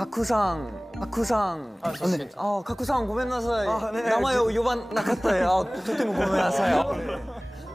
가쿠상, 가쿠상. 아, 네. 아, 가쿠상 고멘나사이. 아, 네. 남아요 요반 나갔다요 아, 도대모 고멘나사요. 아, 네.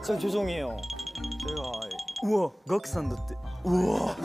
저 죄송해요. 우와, 가쿠상도 우와